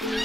Хөөх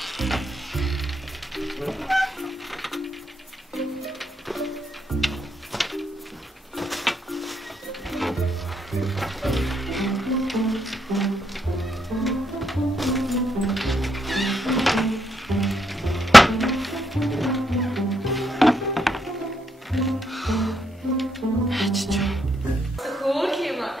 юм аа.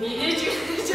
Минийж гэж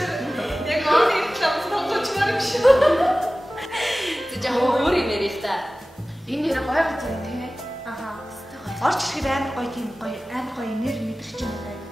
яг оны талаас тоглож марк шүү. Тэ Энэ нэр гоё газар юм тий. Аха. Орж ирэхэд амар гоё тийм гоё амар гоё энерги мэдрэгч юм байна.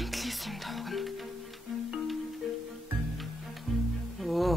Инглис юм тавгна. Оо.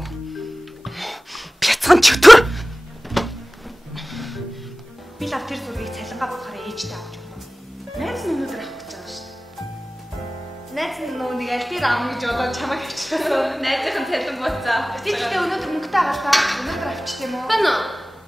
Бяцхан чөтгөр. Би лав тэр зургийг цалингаа бохоор ээжтэй авч өгнө. Найз нь өнөөдөр авах гэж байгаа шүү дээ. Найз нь нөө нэг аль дээр аав гэж бодоод чамайг авчихсан. Найзынхан цалин бууцаа. Би гэхдээ өнөөдөр мөнгөтэй агаал авчт юм уу? Бано.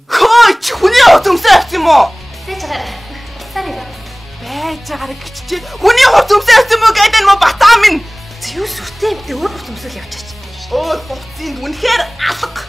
Хөөе чи хүний хувц өмсөө авчих юм уу? Тэж гараа. Сарай. Байж байгаараа гिचчээ. Хүний хувц өмсөө авчих юм уу гэдэг нь батаа минь. Юу сүртэй юм бэ? Өөр хот өмсөл явчихаач. Өөр буцын үнэхээр алга.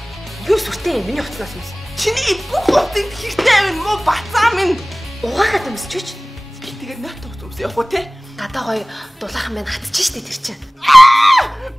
Юу сүртэй юм? Миний хотноос юмс. Чиний бүх хувцыг хэрэгтэй авин мó бацаа минь. Угаагаад өмсчүүч. Би тэгээд нот хувц өмсөө явах уу те? Гадаа гоё дулаахан байна хатчих штэ тэр чинь.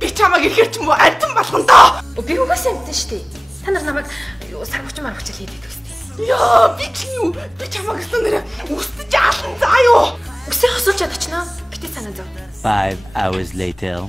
Би чамайг ирэхэр ч юм уу альтан болгон доо. Би угаасаа амтсан штэ. Та нар намайг юу сарвч марвч хийдэг төстэй. Яа, би чи юу? Би чамайг гэсэн нэрэ үстэж алан заа юу? Үсээ хосуулчаад очноо. Битээ санаа зов. Five hours later.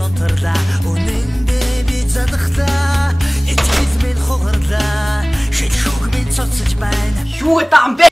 Нотарлаа Үнэндээ би задахлаа Эдгэл минь хуварлаа Хит хөг минь цоцож байна Юу гэдэг юм бэ?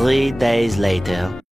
Three days later.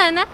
奶奶